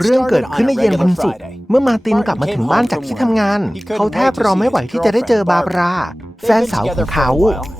เรื่องเกิดขึ้นในเย็นวันศุกร์เมื่อมาร์ตินกลับมาถึงบ้านจากที่ทำงาน เขาแทบรอไม่ไหวที่จะได้เจอบาบรา แฟนสาวของเขา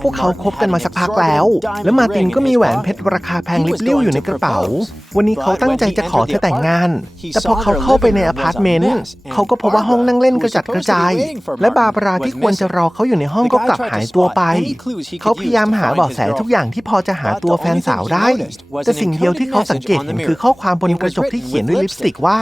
พวกเขาคบกันมาสักพักแล้ว และมาร์ตินก็มีแหวนเพชรราคาแพงลิบลิ่วอยู่ในกระเป๋า วันนี้เขาตั้งใจจะขอเธอแต่งงาน แต่พอเขาเข้าไปในอพาร์ตเมนต์เขาก็พบว่าห้องนั่งเล่นกระจัดกระจาย และบาบราที่ควรจะรอเขาอยู่ในห้องก็กลับหายตัวไป เขาพยายามหาเบาะแสทุกอย่างที่พอจะหาตัวแฟนสาวได้ แต่สิ่งเดียวที่เขาสังเกตเห็นคือข้อความบนกระจกที่เขียนด้วยลิปสติกว่า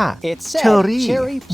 เชอรี่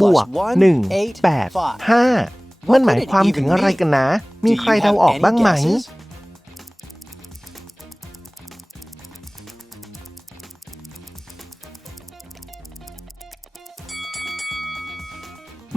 บวก1 8 5 มันหมายความถึงอะไรกันนะ มีใครเดาออกบ้างไหม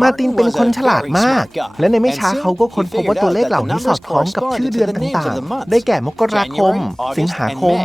มาร์ตินเป็นคนฉลาดมาก และในไม่ช้าเขาก็ค้นพบว่าตัวเลขเหล่านี้สอดคล้องกับชื่อเดือนต่างๆ ได้แก่มกราคม สิงหาคม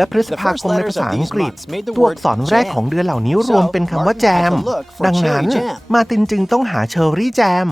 และพฤษภาคมในภาษาอังกฤษ ตัวอักษรแรกของเดือนเหล่านี้รวมเป็นคำว่าแจม ดังนั้น มาร์ตินจึงต้องหาเชอร์รี่แจม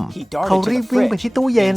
เขารีบวิ่งไปที่ตู้เย็น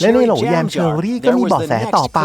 และในโหลแยมเชอร์รี่ก็มีเบาะแสต่อไป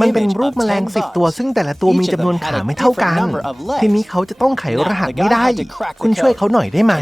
มันเป็นรูปแมลงสิบตัวซึ่งแต่ละตัวมีจำนวนขาไม่เท่ากัน ทีนี้เขาจะต้องไขรหัสไม่ได้ คุณช่วยเขาหน่อยได้ไหม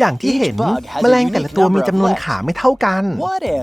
อย่างที่เห็นแมลงแต่ละตัวมีจำนวนขาไม่เท่ากัน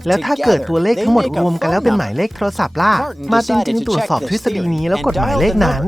แล้วถ้าเกิดตัวเลขทั้งหมดรวมกันแล้วเป็นหมายเลขโทรศัพท์ล่ะ มาร์ตินจึงตรวจสอบทฤษฎีนี้แล้วกดหมายเลขนั้น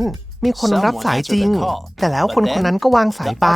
มีคนรับสายจริง แต่แล้วคนคนนั้นก็วางสายไป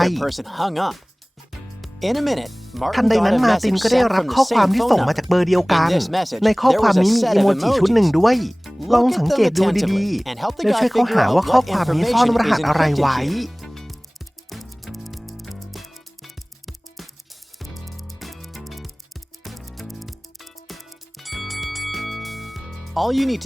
ทันใดนั้นมาร์ตินก็ได้รับข้อความที่ส่งมาจากเบอร์เดียวกัน ในข้อความนี้มีอีโมจิชุดหนึ่งด้วย ลองสังเกตดูดีๆแล้วช่วยเขาหาว่าข้อความนี้ซ่อนรหัสอะไรไว้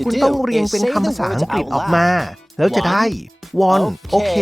คุณต้องเรียงเป็นคำภาษาอังกฤษออกมา แล้วจะได้วอนโอเค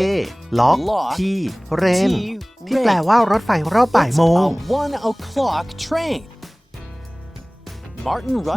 ล็อกทีเรนที่แปลว่ารถไฟรอบบ่ายโมง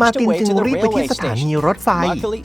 มาร์ตินจึงรีบไปที่สถานีรถไฟ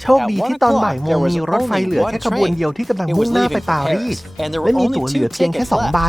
โชคดีที่ตอนบ่ายโมงมีรถไฟเหลือแค่ขบวนเดียวที่กำลังมุ่งหน้าไปปารีส และมีตั๋วเหลือเพียงแค่2ใบ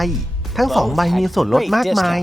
ทั้ง2ใบมีส่วนลดมากมาย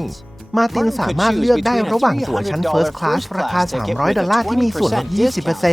มาร์ตินสามารถเลือกได้ระหว่างตั๋วชั้น First Class ราคา 300 ดอลลาร์ที่มีส่วนลด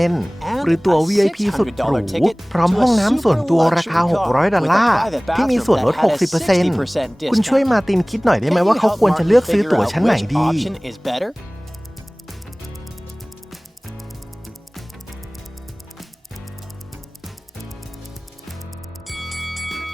20%หรือตั๋ว VIP สุดหรูพร้อมห้องน้ำส่วนตัวราคา 600 ดอลลาร์ที่มีส่วนลด 60%คุณช่วยมาร์ตินคิดหน่อยได้ไหมว่าเขาควรจะเลือกซื้อตั๋วชั้นไหนดี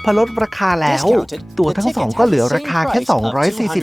อลดราคาแล้ว ตั๋วทั้งสองก็เหลือราคาแค่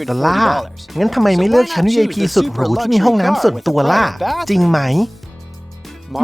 240 ดอลลาร์ งั้นทำไมไม่เลือกชั้น VIP สุดหรูที่มีห้องน้ำส่วนตัวล่ะ จริงไหม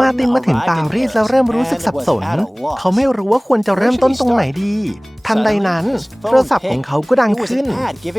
มาร์ตินมาถึงปารีสแล้วเริ่มรู้สึกสับสน เขาไม่รู้ว่าควรจะเริ่มต้นตรงไหนดี ทันใดนั้น โทรศัพท์ของเขาก็ดังขึ้น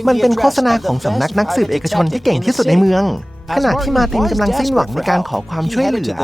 มันเป็นโฆษณาของสำนักนักสืบเอกชนที่เก่งที่สุดในเมือง ขณะที่มาร์ตินกำลังสิ้นหวังในการขอความช่วยเหลือ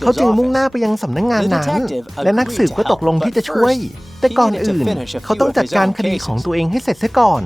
เขาจึงมุ่งหน้าไปยังสำนักงานนั้น และนักสืบก็ตกลงที่จะช่วย แต่ก่อนอื่น เขาต้องจัดการคดีของตัวเองให้เสร็จซะก่อน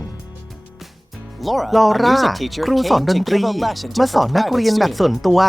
ลอร่าครูสอนดนตรี มาสอนนักเรียนแบบส่วนตัว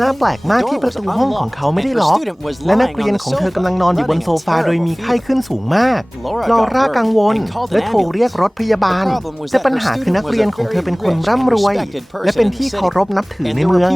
น่าแปลกมากที่ประตูห้องของเขาไม่ได้ล็อก และนักเรียนของเธอกำลังนอนอยู่บนโซฟาโดยมีไข้ขึ้นสูงมาก ลอร่ากังวล และโทรเรียกรถพยาบาล แต่ปัญหาคือนักเรียนของเธอเป็นคนร่ำรวย และเป็นที่เคารพนับถือในเมือง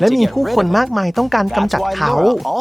และมีผู้คนมากมายต้องการกำจัดเขา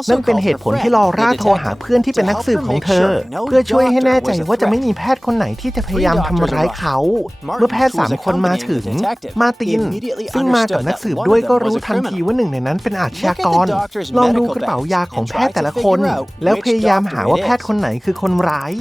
นั่นเป็นเหตุผลที่ลอร่าโทรหาเพื่อนที่เป็นนักสืบของเธอ เพื่อช่วยให้แน่ใจว่าจะไม่มีแพทย์คนไหนที่จะพยายามทำร้ายเขา เมื่อแพทย์สามคนมาถึง มาร์ติน ซึ่งมากับนักสืบด้วยก็รู้ทันทีว่าหนึ่งในนั้นเป็นอาชญากร ลองดูกระเป๋ายาของแพทย์แต่ละคน แล้วพยายามหาว่าแพทย์คนไหนคือคนร้าย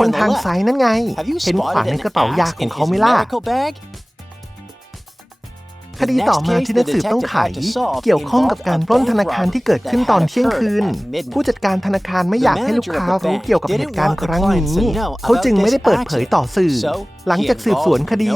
คนทางซ้ายนั่นไง เห็นขวานในกระเป๋ายาของเขาไหม่ล่ะค ดีต่อมาที่นักสืบต้องไข เกี่ยวข้องกับการปล้นธนาคารที่เกิดขึ้นตอนเที่ยงคืน ผู้จัดการธนาคารไม่อยากให้ลูกค้ารู้เกี่ยวกับเหตุการณ์ครั้งนี้ เขาจึงไม่ได้เปิดเผยต่อสื่อ หลังจากสืบสวนคดี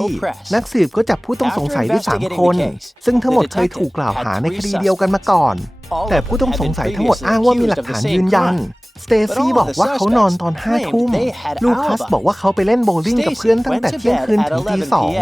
นักสืบก็จับผู้ต้องสงสัยได้สามคน ซึ่งทั้งหมดเคยถูกกล่าวหาในคดีเดียวกันมาก่อน แต่ผู้ต้องสงสัยทั้งหมดอ้างว่ามีหลักฐานยืนยันสเตซี่บอกว่าเขานอนตอนห้าทุ่ม ลูคัสบอกว่าเขาไปเล่นโบว์ลิ่งกับเพื่อนตั้งแต่เที่ยงคืนถึงตีสอง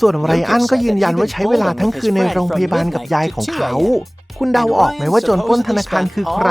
ส่วนไรอันก็ยืนยันว่าใช้เวลาทั้งคืนในโรงพยาบาลกับยายของเขา คุณเดาออกไหมว่าโจรปล้นธนาคารคือใคร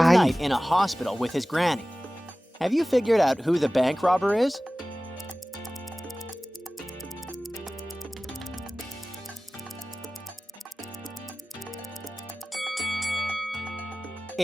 In a hospital with his granny. Have you figured out who the bank robber is?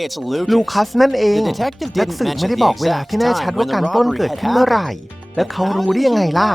It's ลู Lucas. คัสนั่นเอง The detective นัก didn't สืบ mention ไม่ได้ the บอกเวลา exact ที่แน่ชัด time ว่า when การ the ปล้น robbery เกิด had ขึ้นเมื่อไหร่ happened. และเขา How รู้ did ได้ he ยังไงล่ะ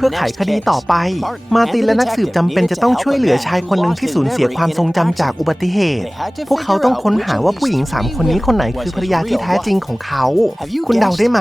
เพื่อไข next คดี case, ต่อไป Martin มา and ติน the และนักสืบ detective จำเป็น needed จะ to ต้อง help ช่วย a เหลือ man ชาย who คนหนึ่ง lost ที่ his สูญเสีย memory ความ in ทรง an จำจาก accident. อุบัติเหตุ They had to พวกเขา figure ต้อง out ค้น which หา of ว่า these ผู้หญิงสาม three คนนี้คนไหน women คือ was ภรร his ยาที่ real แท้จริง wife. ของเขา Have you คุณเดา guessed? ได้ไหม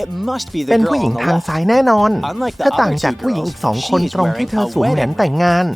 It must be เป็ the น girl ผู้หญิง on the ทาง left. ซ้ายแน่นอน Unlike the ถ้าต่าง other จาก two ผู้หญิง girls, อีกสองคน she's ตรงที่ wearing เธอ a สวมแหวน wedding แต่งงาน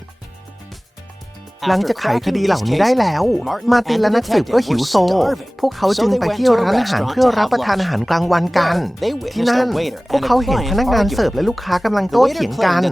หลัง After จากไขค cracking ดี these เหล่านี้ได้ cases, แล้ว Martin มาติน and และ the นักสืบก็ detective หิว were โซ starving. พวกเขา So จึง they ไป went ที่ to a ร้านอาหาร restaurant เพื่อ to รับ have ประทาน lunch. อาหารกลางวันกัน There, they witnessed ที่นั่น a waiter พวก and a เขาเห็น client พนักงาน arguing. เสิร์ฟและลูกค้ากำลังโต้เถียงกัน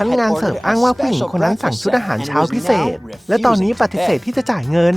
พนักงานเสิร์ฟอ้างว่าผู้หญิงคนนั้นสั่งชุดอาหารเช้าพิเศษ และตอนนี้ปฏิเสธที่จะจ่ายเงิน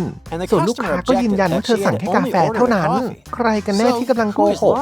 ส่วนลูกค้าก็ยืนยันว่าเธอสั่งแค่กาแฟเท่านั้น ใครกันแน่ที่กำลังโก Who ห is ก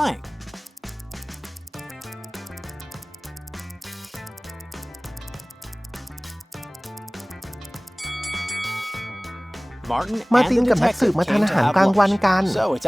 มาตินกับนักสืบมาทานอาหารกลางวันกัน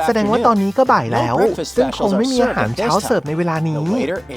แสดงว่าตอนนี้ก็บ่ายแล้ว ซึ่งคงไม่มีอาหารเช้าเสิร์ฟในเวลานี้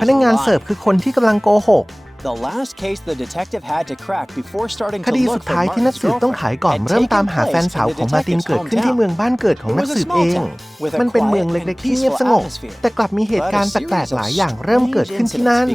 พนักงานเสิร์ฟคือคนที่กำลังโกหก The last case the detective had to crack before starting ค to ดี look สุด for ท้ายที่นัก Martin's สืบต้อง girlfriend ขายก่อน had เริ่มตาม taken หาแฟน place สาว in the ของมาติน detective's เกิดขึ้นที่ hometown. เมืองบ้านเกิดของ It นัก was a สืบ small เอง town with a มันเป็น quiet เมือง and เล็กๆที่เงียบ peaceful สงบ atmosphere. แต่กลับมีเหตุการณ์แปลกๆหลายอย่างเริ่มเกิดขึ้นที่นั่น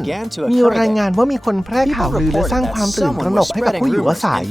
มีรายงานว่ามีคนแพร่ข่าวลือและสร้างความตื่นตระหนกให้กับผู้อยู่อาศัย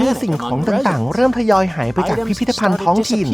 มีสิ่งของต่างๆ เริ่มทยอยหายไปจากพิพิธภัณฑ์ท้องถิ่น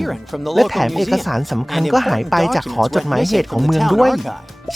และแถมเอกสารสำคัญก็หายไปจากหอจดหมายเหตุของเมืองด้วย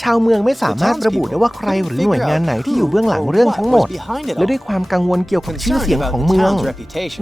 ชาวเมืองไม่สามารถระบุได้ว่าใครหรือหน่วยงานไหนที่อยู่เบื้องหลังเรื่องทั้งหมด และด้วยความกังวลเกี่ยวกับชื่อเสียงของเมือง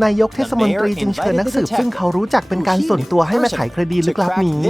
นายกเทศมนตรีจึงเชิญนักสืบซึ่งเขารู้จักเป็นการส่วนตัวให้มาไขคดีลึกลับนี้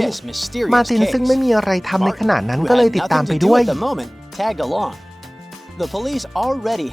มาตินซึ่งไม่มีอะไรทำในขณะนั้นก็เลยติดตามไปด้วย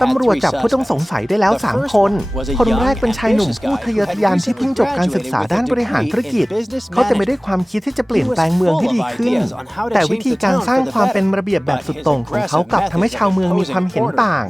ตำรวจจับผู้ต้องสงสัยได้แล้ว 3 คน คนแรกเป็นชายหนุ่มผู้ทะเยอทะยานที่เพิ่งจบการศึกษาด้านบริหารธุรกิจ เขาจะไม่ได้ความคิดที่จะเปลี่ยนแปลงเมืองให้ดีขึ้น แต่วิธีการสร้างความเป็นระเบียบแบบสุดโต่งของเขากลับทำให้ชาวเมืองมีความเห็นต่าง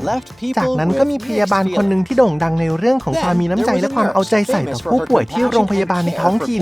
จากนั้นก็มีพยาบาลคนหนึ่งที่โด่งดังในเรื่องของความมีน้ำใจและความเอาใจใส่ต่อผู้ป่วยที่โรงพยาบาลในท้องถิ่น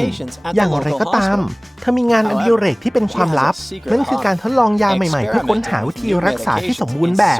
อย่างไรก็ตาม เธอมีงานอดิเรกที่เป็นความลับ นั่นคือการทดลองยาใหม่ๆ เพื่อค้นหาวิธีรักษาที่สมบูรณ์แบบ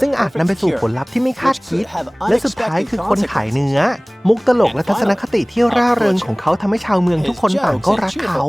ซึ่งอาจนำไปสู่ผลลัพธ์ที่ไม่คาดคิด และสุดท้ายคือคนขายเนื้อ มุกตลกและทัศนคติที่ร่าเริงของเขาทำให้ชาวเมืองทุกคนต่างก็รักเขา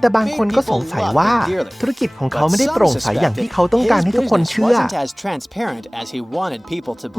แต่บางคนก็สงสัยว่า ธุรกิจของเขาไม่ได้โปร่งใสอย่างที่เขาต้องการให้ทุกคนเชื่อ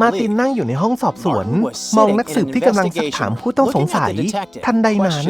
มาตินนั่งอยู่ในห้องสอบสวน มองนักสืบที่กำลังสักถามผู้ต้องสงสัย ทันใดนั้น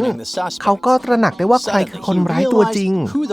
เขาก็ตระหนักได้ว่าใครคือคนร้ายตัวจริง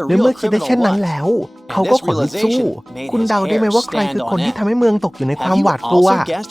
และเมื่อคิดได้เช่นนั้นแล้ว เขาก็ขนลุกสู้ คุณเดาได้ไหมว่าใครคือคนที่ทำให้เมืองตกอยู่ในความหวาดกลัว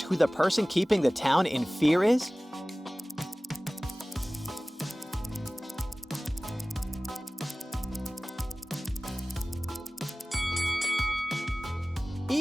who the person keeping the town in fear is?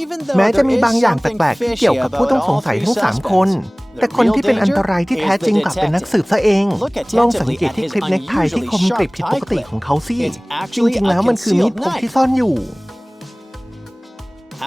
Even though แม้จะ there มี is บางอย่างแป something ลกๆที่ fishy เกี่ยวกับผู้ about ต้องสง all สัย three ทั้งสามคน suspects, แต่ the คนที่ real เป็นอันต danger รายที่แท้ is จริง the กลับเป็นนักสืบ detective. ซะเอง Look ลองสัง attentively เกต at ที่ his คลิปเน็กไทที่คม unusually กริบผิดปกติ sharp ของเขาสิ It's จ actually ริงๆ แล้ว a มันคือมีด concealed พกที่ knife. ซ่อนอยู่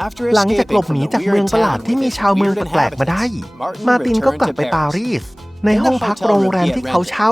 After หลังจากหล escaping บหนี from the จากเมือง weird ประหลาด town ที่ with มี its ชาวเมือง weird แปลกๆมาได้ inhabitants, มาตินก็ returned กลับ to ไปปา Paris. รีส ในห้องพักโรงแรมที่เขาเช่า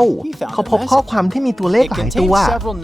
เขาพบข้อความที่มีตัวเลขหลายตัว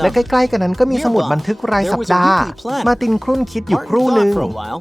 และใกล้ๆกันนั้นก็มีสมุดบันทึกรายสัปดาห์ มาตินครุ่นคิดอยู่ครู่หนึ่ง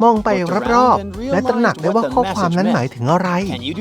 มองไปรอบๆ และตระหนักได้ว่าข้อความนั้นหมายถึงอะไร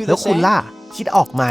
แล้วคุณล่ะ คิดออกไหม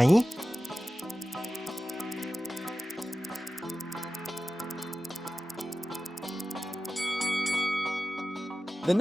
ตั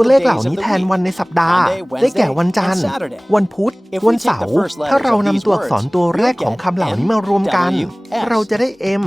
ว for เล the ขเหล่า days of นี้ the แทน week. วันในสัปดาห์ Monday, ได้แก่ Wednesday, วันจันท and ร์ Saturday. วันพุธ If we วัน take เสา the ร์ first letters ถ้าเรา of นำ these ตัวอักษร words, ตัวแรก we'll ของ get คำเหล่านี้มารวมกัน M, W, S. เราจะได้ M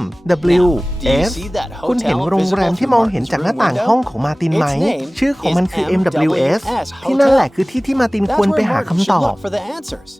W Now, do you S see that คุณเห็น hotel โรงแรม visible ที่มองเห็นจากหน้าต่าง through ห้อง window? ของมาตินไหม Its name ชื่อของมันคือ is MWS MWS ที่นั่นแหละคือที่ที่มาติน That's ควรไป where หา Martin คำ should ตอบ look for the answers.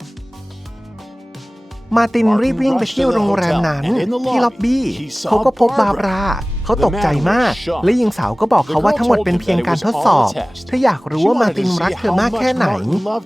มาตินรีบวิ่งไปที่โรงแรมนั้น ที่ล็อบบี้ เขาก็พบบาบรา เขาตกใจมาก และหญิงสาวก็บอกเขาว่าทั้งหมดเป็นเพียงการทดสอบ เธออยากรู้ว่ามาตินรักเธอมากแค่ไหน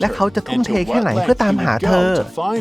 และเขาจะทุ่มเทแค่ไหนเพื่อตามหาเธอ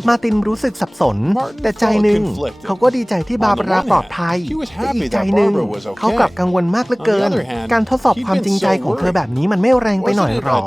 มาตินรู้สึกสับสน แต่ใจหนึ่ง เขาก็ดีใจที่บาบาราปลอดภัยแต่อีกใจหนึ่ง เขากลับกังวลมากเหลือเกิน การทดสอบความจริงใจของเธอแบบนี้มันไม่แรงไปหน่อยหรอ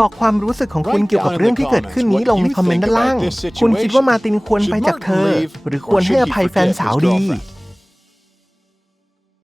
บอกความรู้สึกของคุณเกี่ยวกับเรื่องที่เกิดขึ้นนี้ลงในคอมเมนต์ด้านล่าง คุณคิดว่ามาตินควรไปจากเธอ หรือควรให้อภัยแฟนสาวดี